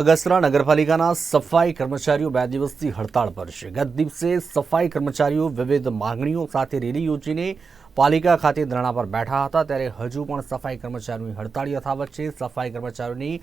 અગસ્ત્રા નગરપાલિકાના સફાઈ કર્મચારીઓ બે દિવસથી હડતાળ પર છે. ગત દિવસે સફાઈ કર્મચારીઓ વિવિધ માંગણીઓ સાથે રેલી યોજીને પાલિકા ખાતે ધરણા પર બેઠા હતા. ત્યારે હજુ પણ સફાઈ કર્મચારીઓની હડતાળ યથાવત છે. સફાઈ કર્મચારીઓની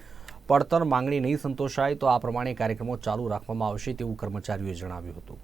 પડતર માંગણી નહીં સંતોષાય તો આ પ્રમાણે કાર્યક્રમો ચાલુ રાખવામાં આવશે તેવું કર્મચારીઓએ જણાવ્યું હતું.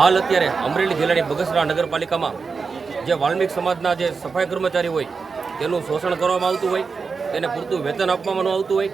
હાલ અત્યારે અમરેલી જિલ્લાની બગસરા નગરપાલિકામાં જે વાલ્મીક સમાજના જે સફાઈ કર્મચારી હોય તેનું શોષણ કરવામાં આવતું હોય, તેને પૂરતું વેતન આપવામાં આવતું હોય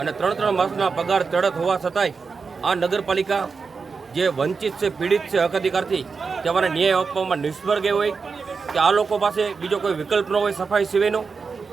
અને ત્રણ ત્રણ માસના પગાર ચડત હોવા છતાંય આ નગરપાલિકા જે વંચિત છે, પીડિત છે, હક અધિકારથી તેમને ન્યાય આપવામાં નિષ્ફળ ગઈ હોય કે આ લોકો પાસે બીજો કોઈ વિકલ્પ ન હોય સફાઈ સિવાયનો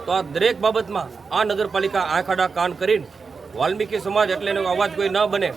તો આ દરેક બાબતમાં આ નગરપાલિકા આંખ આડા કાન કરીને વાલ્મીકી સમાજ એટલે એનો અવાજ કોઈ ન બને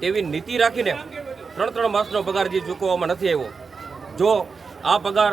તેવી નીતિ રાખીને ત્રણ ત્રણ માસનો પગાર જે ચૂકવવામાં નથી આવ્યો. જો આ પગાર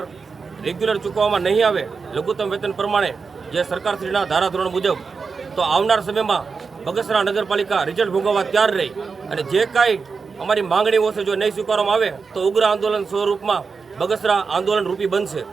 રેગ્યુલર ચૂકવવામાં નહીં આવે લઘુત્તમ વેતન પ્રમાણે જે સરકારશ્રીના ધારાધોરણ મુજબ તો આવનાર સમયમાં બગસરા નગરપાલિકા રિઝલ્ટ ભોગવવા તૈયાર રહી અને જે કાંઈ અમારી માંગણીઓ છે જો નહીં સ્વીકારવામાં આવે તો ઉગ્ર આંદોલન સ્વરૂપમાં બગસરા આંદોલન રૂપી બનશે.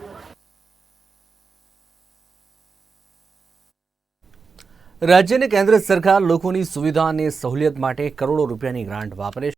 રાજ્ય અને કેન્દ્ર સરકાર લોકોની સુવિધા અને સહુલિયત માટે કરોડો રૂપિયાની ગ્રાન્ટ વાપરે છે.